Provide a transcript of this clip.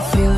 feel